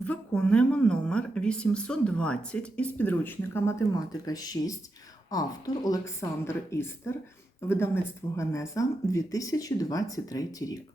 Виконуємо номер 820 із підручника Математика 6, автор Олександр Істер, видавництво Генеза 2023 рік.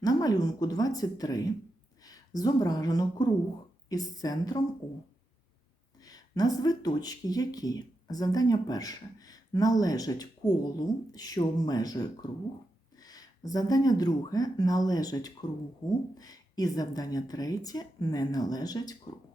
На малюнку 23 зображено круг із центром О. Назви точки, які завдання перше належать колу, що обмежує круг. Завдання друге належать кругу. І завдання третє не належать кругу.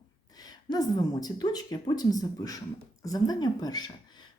Назвемо ці точки, а потім запишемо. Завдання перше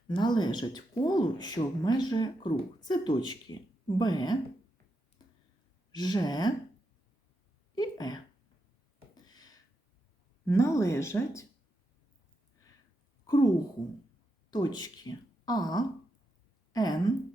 належать колу, що обмежує круг. Це точки Б, Ж і Е. Належать кругу точки А, Н,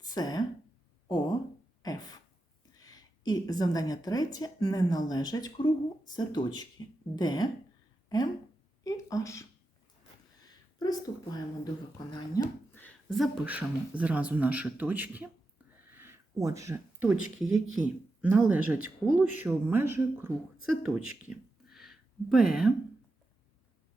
С, О. І завдання третє не належать кругу це точки Д, М і H. Приступаємо до виконання. Запишемо зразу наші точки. Отже, точки, які належать колу, що обмежує круг, це точки Б,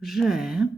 Ж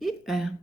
і Е.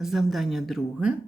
Завдання друге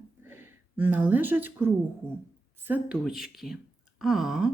належать кругу. Це точки А,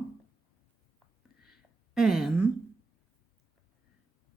Н,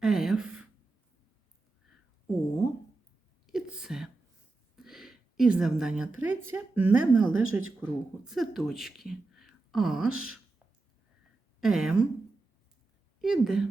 Ф, О і С. І завдання третє не належать кругу. Це точки H, М і Д.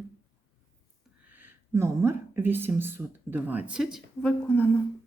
Номер 820 виконано.